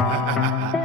ha ha ha ha